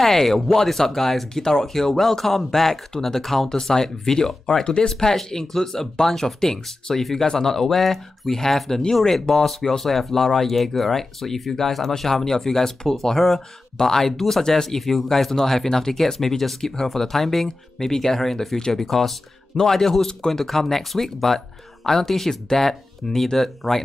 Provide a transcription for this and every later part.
Hey, what is up guys? GuitarRock here. Welcome back to another CounterSide video. Alright, today's patch includes a bunch of things. So if you guys are not aware, we have the new raid boss. We also have Lara Jaeger, right? So if you guys, I'm not sure how many of you guys pulled for her, but I do suggest if you guys do not have enough tickets, maybe just skip her for the time being. Maybe get her in the future because no idea who's going to come next week, but I don't think she's that needed right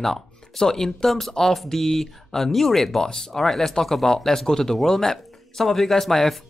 now. So in terms of the uh, new raid boss, alright, let's talk about, let's go to the world map some of you guys might have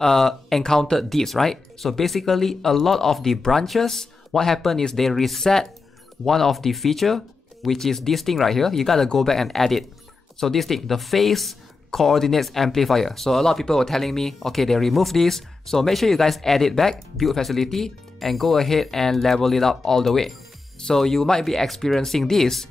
uh, encountered this, right? So basically, a lot of the branches, what happened is they reset one of the feature, which is this thing right here. You gotta go back and add it. So this thing, the phase coordinates amplifier. So a lot of people were telling me, okay, they removed this. So make sure you guys add it back, build facility, and go ahead and level it up all the way. So you might be experiencing this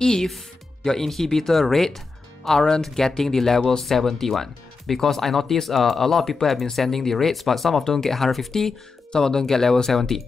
if your inhibitor raid aren't getting the level 71 because I noticed uh, a lot of people have been sending the rates, but some of them get 150, some of them get level 70.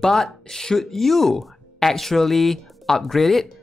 But should you actually upgrade it,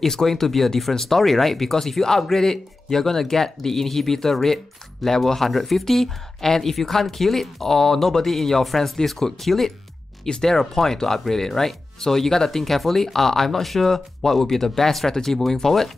it's going to be a different story, right? Because if you upgrade it, you're gonna get the inhibitor raid level 150, and if you can't kill it or nobody in your friends list could kill it, is there a point to upgrade it, right? So you gotta think carefully. Uh, I'm not sure what would be the best strategy moving forward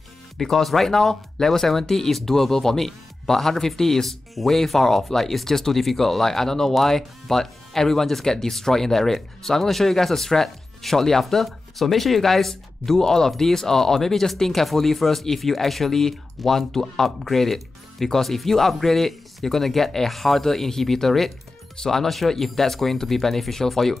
because right now level 70 is doable for me but 150 is way far off. Like it's just too difficult. Like I don't know why but everyone just get destroyed in that rate. So I'm gonna show you guys a strat shortly after. So make sure you guys do all of these or, or maybe just think carefully first if you actually want to upgrade it. Because if you upgrade it you're gonna get a harder inhibitor raid. So I'm not sure if that's going to be beneficial for you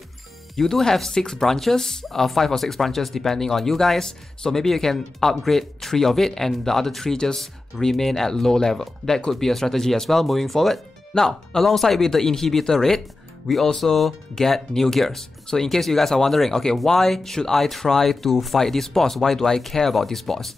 you do have six branches, uh, five or six branches depending on you guys. So maybe you can upgrade three of it and the other three just remain at low level. That could be a strategy as well moving forward. Now, alongside with the inhibitor raid, we also get new gears. So in case you guys are wondering, okay, why should I try to fight this boss? Why do I care about this boss?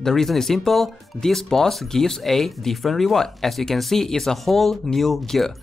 The reason is simple, this boss gives a different reward. As you can see, it's a whole new gear.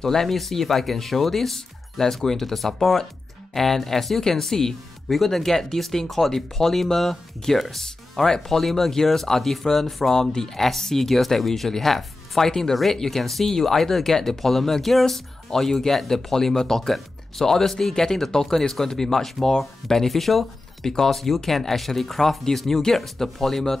So let me see if I can show this. Let's go into the support and as you can see, we're gonna get this thing called the polymer gears. Alright, polymer gears are different from the SC gears that we usually have. Fighting the raid, you can see you either get the polymer gears or you get the polymer token. So obviously getting the token is going to be much more beneficial because you can actually craft these new gears, the polymer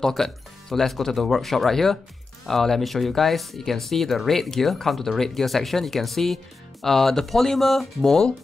token. So let's go to the workshop right here. Uh, let me show you guys. You can see the raid gear, come to the raid gear section. You can see uh, the polymer mold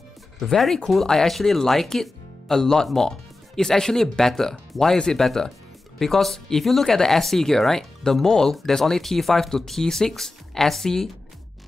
very cool, I actually like it a lot more. It's actually better. Why is it better? Because if you look at the SC gear, right, the mold, there's only T5 to T6 SC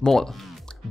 mold.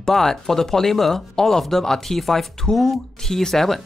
But for the polymer, all of them are T5 to T7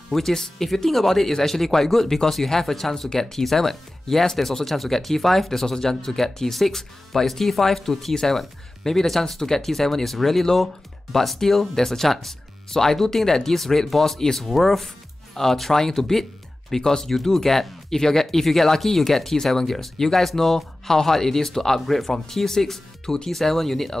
which is, if you think about it, is actually quite good because you have a chance to get T7. Yes, there's also a chance to get T5, there's also a chance to get T6, but it's T5 to T7. Maybe the chance to get T7 is really low, but still, there's a chance. So I do think that this raid boss is worth uh, trying to beat because you do get if you get if you get lucky you get T7 gears. You guys know how hard it is to upgrade from T6 to T7. You need a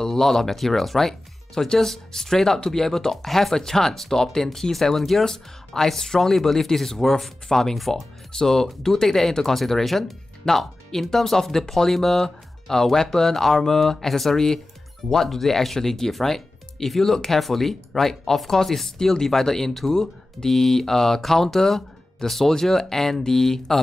lot of materials, right? So just straight up to be able to have a chance to obtain T7 gears, I strongly believe this is worth farming for. So do take that into consideration. Now, in terms of the polymer uh, weapon, armor, accessory, what do they actually give, right? If you look carefully, right, of course it's still divided into the uh, counter, the soldier, and the uh,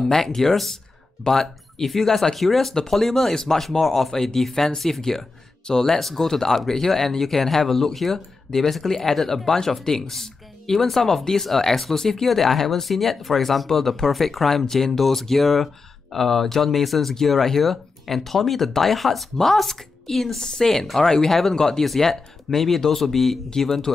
mech gears. But if you guys are curious, the polymer is much more of a defensive gear. So let's go to the upgrade here and you can have a look here. They basically added a bunch of things. Even some of these uh, exclusive gear that I haven't seen yet. For example, the Perfect Crime Jane Doe's gear, uh, John Mason's gear right here, and Tommy the Die Hard's mask insane. Alright, we haven't got this yet. Maybe those will be given to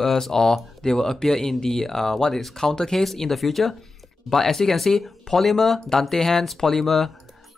us or they will appear in the uh, what is counter case in the future. But as you can see, Polymer, Dante Hands, Polymer,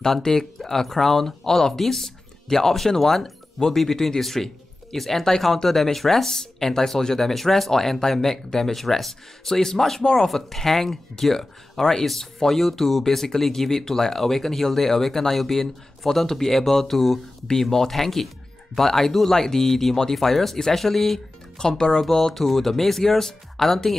Dante uh, Crown, all of these, their option 1 will be between these three is anti-counter damage rest, anti-soldier damage rest, or anti-mech damage rest. So it's much more of a tank gear. Alright, it's for you to basically give it to like Awaken Day, Awaken Ayubin, for them to be able to be more tanky. But I do like the, the modifiers. It's actually comparable to the Maze gears. I don't think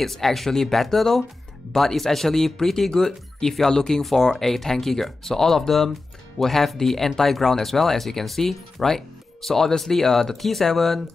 it's actually better though, but it's actually pretty good if you are looking for a tanky gear. So all of them will have the anti-ground as well as you can see, right? So obviously uh, the T7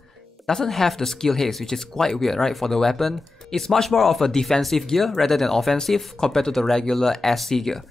doesn't have the skill haste, which is quite weird, right, for the weapon. It's much more of a defensive gear rather than offensive compared to the regular SC gear.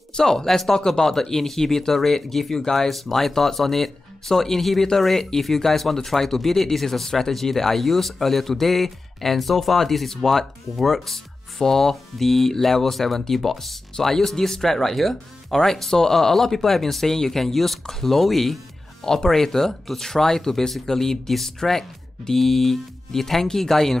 So let's talk about the inhibitor raid, give you guys my thoughts on it. So inhibitor raid, if you guys want to try to beat it, this is a strategy that I used earlier today. And so far, this is what works for the level 70 boss. So I use this strat right here. Alright, so uh, a lot of people have been saying you can use Chloe operator to try to basically distract the the tanky guy in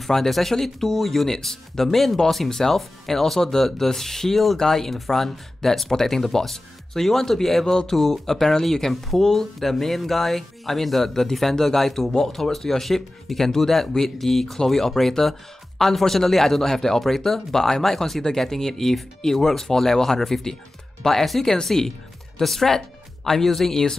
front. There's actually two units. The main boss himself and also the, the shield guy in front that's protecting the boss. So you want to be able to, apparently you can pull the main guy, I mean the, the defender guy to walk towards to your ship. You can do that with the Chloe operator. Unfortunately, I do not have the operator, but I might consider getting it if it works for level 150. But as you can see, the strat I'm using is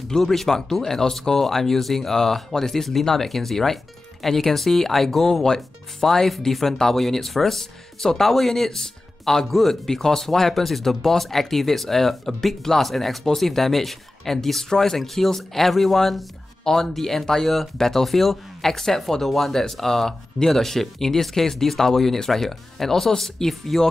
Blue Bridge Mark II and also I'm using, uh, what is this, Lina McKenzie, right? And you can see I go what five different tower units first. So tower units are good because what happens is the boss activates a, a big blast and explosive damage and destroys and kills everyone on the entire battlefield except for the one that's uh, near the ship. In this case, these tower units right here. And also, if your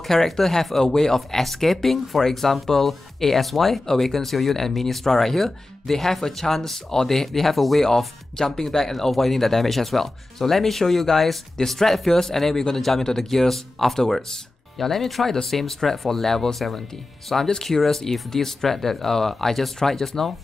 character have a way of escaping, for example, ASY, Awaken Seo Yoon and Ministra right here, they have a chance or they, they have a way of jumping back and avoiding the damage as well. So let me show you guys the strat first and then we're going to jump into the gears afterwards. Yeah, let me try the same strat for level 70. So I'm just curious if this strat that uh, I just tried just now,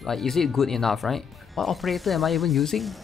like is it good enough, right? What operator am I even using?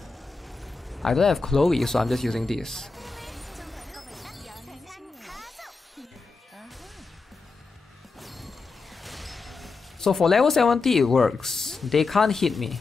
I don't have Chloe, so I'm just using this. So for level 70 it works. They can't hit me.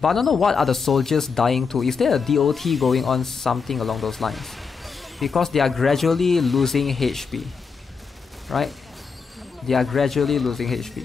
But I don't know what are the soldiers dying to. Is there a DOT going on something along those lines? Because they are gradually losing HP. Right? They are gradually losing HP.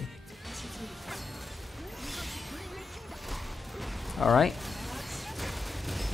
Alright.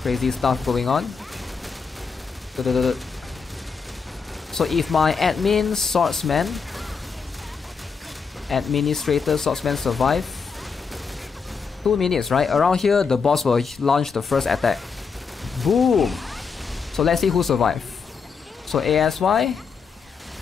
Crazy stuff going on. So if my admin swordsman, administrator swordsman survive, 2 minutes, right? Around here, the boss will launch the first attack. Boom! So let's see who survive. So ASY,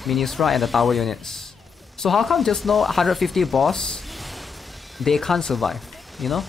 Ministra and the tower units. So how come just now 150 boss, they can't survive, you know?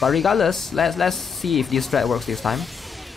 But regardless, let's let's see if this strat works this time.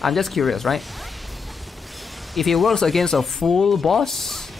I'm just curious, right? If it works against a full boss,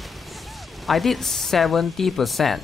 I did 70%.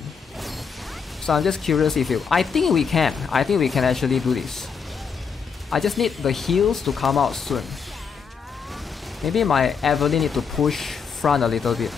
So I'm just curious if it... I think we can. I think we can actually do this. I just need the heals to come out soon. Maybe my Evelyn need to push front a little bit.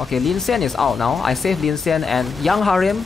Okay, Lin Xian is out now. I save Lin Xian and Young Harem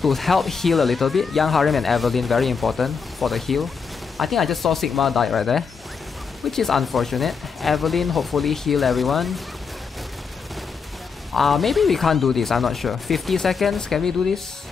to help heal a little bit. Young Harem and Evelyn very important for the heal. I think I just saw Sigma die right there. Which is unfortunate. Evelyn hopefully heal everyone. Uh, maybe we can't do this, I'm not sure. 50 seconds, can we do this?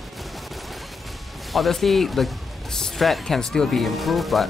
Obviously, the strat can still be improved, but...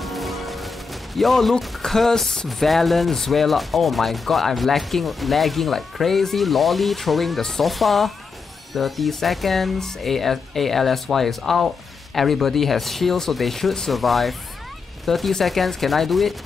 Yo, Lucas Valenzuela. Oh my god, I'm lagging, lagging like crazy. Lolly throwing the sofa. 30 seconds, ALSY is out, everybody has shield so they should survive. 30 seconds, can I do it?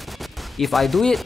If I do it,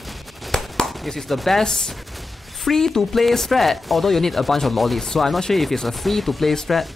this is the best free to play strat, although you need a bunch of lollies, so I'm not sure if it's a free to play strat.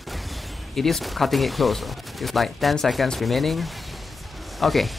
It is cutting it close, it's like 10 seconds remaining. Okay.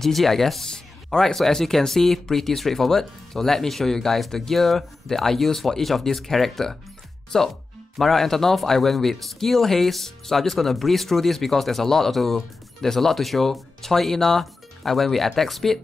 GG I guess. Alright, so as you can see, pretty straightforward. So let me show you guys the gear that I use for each of these character. So, Maria Antonov, I went with Skill Haste. so I'm just gonna breeze through this because there's a lot to there's a lot to show. Choi Ina, I went with Attack Speed.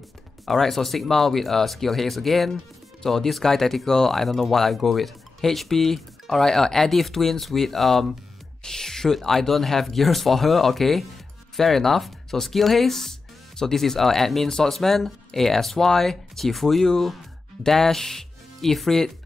Alright, so Sigma with uh, Skill Haste again. So this guy tactical, I don't know what I go with. HP. Alright, uh, Twins with um should I don't have gears for her, okay. Fair enough. So Skill Haste. So this is uh, Admin Swordsman, ASY, Chifuyu, Dash, Ifrit,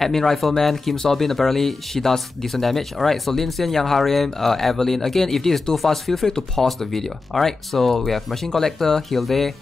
Admin Rifleman, Kim Sobin, apparently she does decent damage. Alright, so Lin Xian, Yang Harem, uh, Evelyn. Again, if this is too fast, feel free to pause the video. Alright, so we have Machine Collector, Hilde,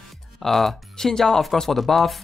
uh, Xinjiao, of course, for the buff,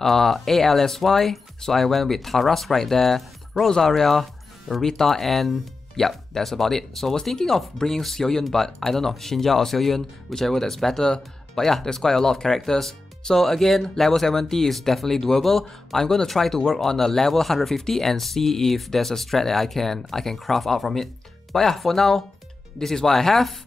uh, ALSY, so I went with Taras right there, Rosaria, Rita, and Yep, that's about it. So I was thinking of bringing Xiuyun, but I don't know, Xinjia or Xiuyun, whichever that's better. But yeah, there's quite a lot of characters. So again, level 70 is definitely doable. I'm going to try to work on a level 150 and see if there's a strat that I can I can craft out from it. But yeah, for now, this is what I have.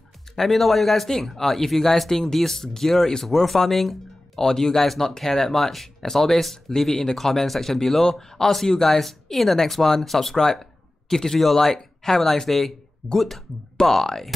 Let me know what you guys think. Uh, if you guys think this gear is worth farming, or do you guys not care that much? As always, leave it in the comment section below. I'll see you guys in the next one. Subscribe, give this video a like. Have a nice day. Goodbye.